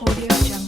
Audio Jungle.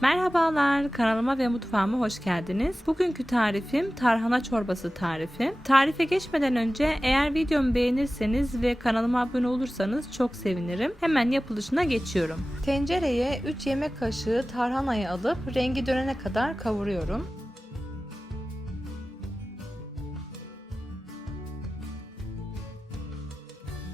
Merhabalar, kanalıma ve mutfağıma hoş geldiniz. Bugünkü tarifim tarhana çorbası tarifi. Tarife geçmeden önce eğer videomu beğenirseniz ve kanalıma abone olursanız çok sevinirim. Hemen yapılışına geçiyorum. Tencereye 3 yemek kaşığı tarhanayı alıp rengi dönene kadar kavuruyorum.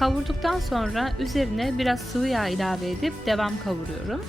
Kavurduktan sonra üzerine biraz sıvı yağ ilave edip devam kavuruyorum.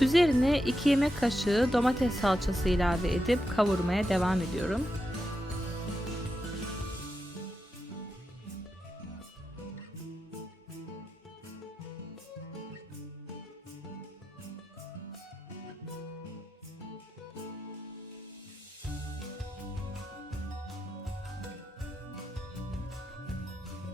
Üzerine 2 yemek kaşığı domates salçası ilave edip kavurmaya devam ediyorum.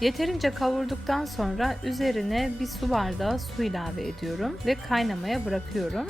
Yeterince kavurduktan sonra üzerine bir su bardağı su ilave ediyorum ve kaynamaya bırakıyorum.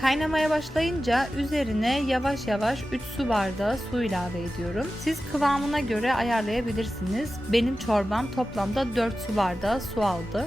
Kaynamaya başlayınca üzerine yavaş yavaş 3 su bardağı su ilave ediyorum. Siz kıvamına göre ayarlayabilirsiniz. Benim çorbam toplamda 4 su bardağı su aldı.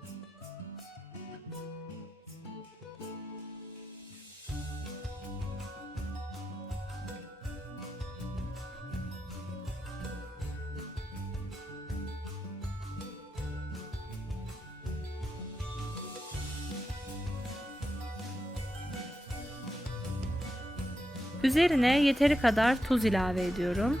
Üzerine yeteri kadar tuz ilave ediyorum.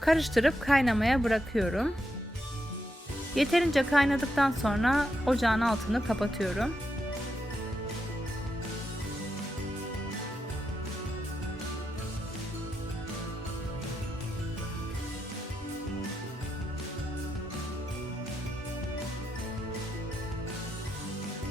Karıştırıp kaynamaya bırakıyorum. Yeterince kaynadıktan sonra ocağın altını kapatıyorum.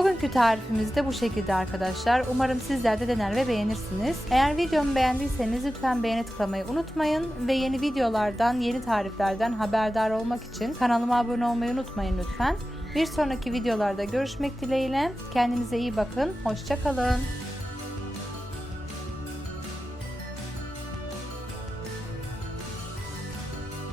Bugünkü tarifimiz de bu şekilde arkadaşlar. Umarım sizler de dener ve beğenirsiniz. Eğer videomu beğendiyseniz lütfen beğeni tıklamayı unutmayın ve yeni videolardan, yeni tariflerden haberdar olmak için kanalıma abone olmayı unutmayın lütfen. Bir sonraki videolarda görüşmek dileğiyle. Kendinize iyi bakın. Hoşçakalın.